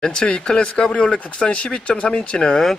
벤츠 E클래스 카브리올레 국산 12.3인치는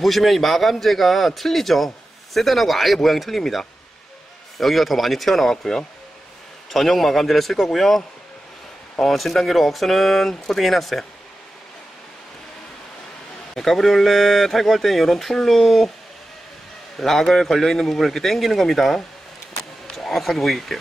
보시면 이 마감재가 틀리죠. 세단하고 아예 모양이 틀립니다. 여기가 더 많이 튀어나왔고요. 전용 마감재를 쓸 거고요. 어, 진단기로 AUX는 코딩 해놨어요. 카브리올레 탈거할 때는 이런 툴로 lock을 걸려있는 부분을 이렇게 당기는 겁니다. 정확하게 보이게요.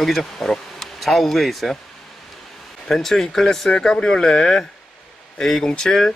여기죠 바로. 좌우에 있어요. 벤츠 E클래스 카브리올레 A07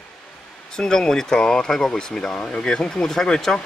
순정 모니터 탈거하고 있습니다. 여기에 송풍구도 탈거했죠?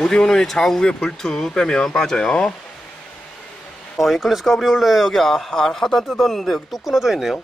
오디오는 이 좌우에 볼트 빼면 빠져요. 어, E클래스 카브리올레 여기 아, 아, 하단 뜯었는데 여기 또 끊어져 있네요.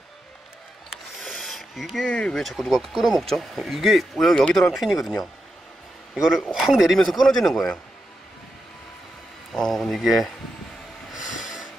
이게 왜 자꾸 누가 끊어먹죠? 이게 여기 들어간 핀이거든요. 이거를 확 내리면서 끊어지는 거예요. 어 근데 이게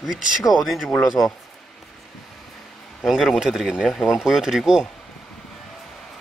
위치가 어딘지 몰라서 연결을 못 해드리겠네요. 이건 보여드리고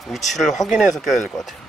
위치를 확인해서 껴야 될 것 같아요.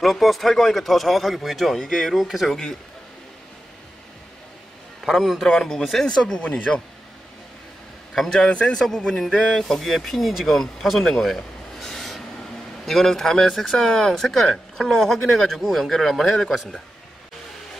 럼버스 탈거 하니까 더 정확하게 보이죠? 이게 이렇게 해서 여기 바람 들어가는 부분 센서 부분이죠? 감지하는 센서 부분인데 거기에 핀이 지금 파손된 거예요. 이거는 다음에 색상 색깔 컬러 확인해 가지고 연결을 한번 해야 될 것 같습니다.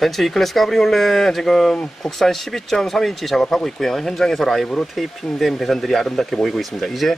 벤츠 E클래스 카브리올레 지금 국산 12.3인치 작업하고 있고요. 현장에서 라이브로 테이핑된 배선들이 아름답게 모이고 있습니다. 이제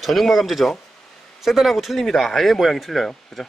전용 마감재죠 세단하고 틀립니다. 아예 모양이 틀려요. 그죠?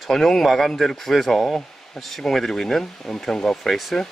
전용 마감재를 구해서 시공해 드리고 있는 은평 카플레이스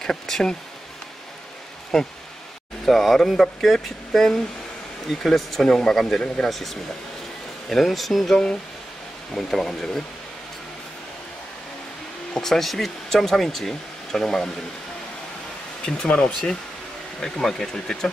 캡틴홍. 자 아름답게 fit된 E클래스 전용 마감재를 확인할 수 있습니다. 얘는 순정 모니터 마감재고요. 국산 12.3인치 전용 마감재입니다. 빈틈 하나 없이 깔끔하게 조립됐죠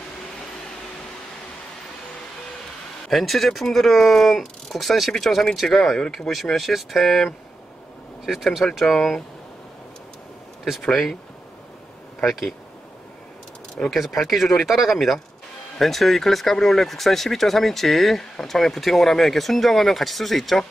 벤츠 제품들은 국산 12.3인치가 이렇게 보시면 시스템 시스템 설정 디스플레이 밝기. 이렇게 해서 밝기 조절이 따라갑니다. 벤츠 E클래스 카브리올레 국산 12.3인치. 처음에 부팅을 하면 이렇게 순정하면 같이 쓸 수 있죠?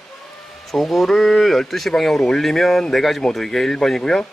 조구를 12시 방향으로 올리면 4가지 모드 이게 1번이고요.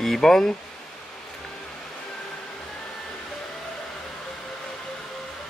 2번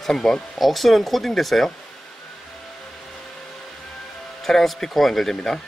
3번. 억스는 코딩 됐어요. 차량 스피커와 연결됩니다.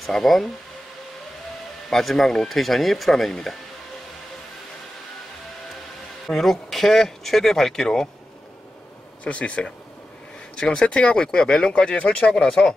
4번. 마지막 로테이션이 풀화면입니다. 이렇게 최대 밝기로 쓸 수 있어요. 지금 세팅하고 있고요. 멜론까지 설치하고 나서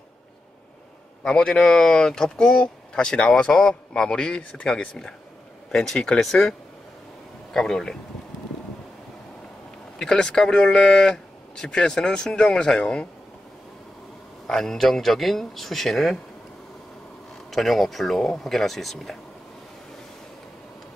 나머지는 덮고 다시 나와서 마무리 세팅하겠습니다. 벤츠 E클래스 카브리올레 E클래스 카브리올레 GPS는 순정을 사용 안정적인 수신을 전용 어플로 확인할 수 있습니다.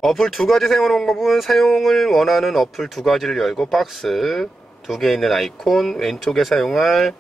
어플 두 가지 사용하는 방법은 사용을 원하는 어플 두 가지를 열고 박스 두 개 있는 아이콘 왼쪽에 사용할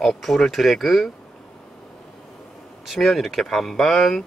어플을 드래그 치면 이렇게 반반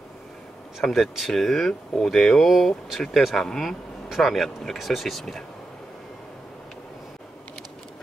3대7 5대5 7대3 풀하면 이렇게 쓸 수 있습니다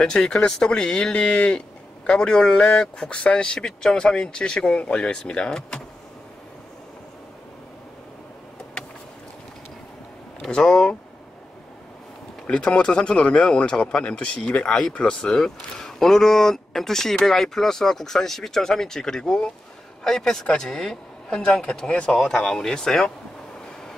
벤츠 E클래스 W212 까브리올레 국산 12.3인치 시공 완료했습니다. 그래서 리턴 버튼 3초 누르면 오늘 작업한 M2C 200i 플러스. 오늘은 M2C 200i 플러스와 국산 12.3인치 그리고 하이패스까지 현장 개통해서 다 마무리했어요.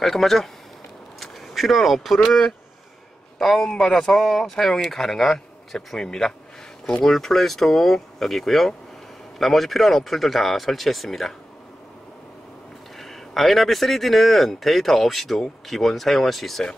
깔끔하죠? 필요한 어플을 다운받아서 사용이 가능한 제품입니다. 구글 플레이스토어 여기고요. 나머지 필요한 어플들 다 설치했습니다. 아이나비 3D는 데이터 없이도 기본 사용할 수 있어요.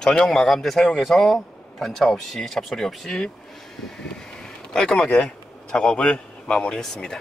전용 마감재 사용해서 단차 없이 잡소리 없이 깔끔하게 작업을 마무리했습니다.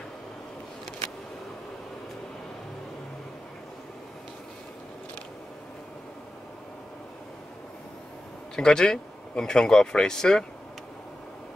지금까지 은평과 프레이스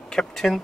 캡틴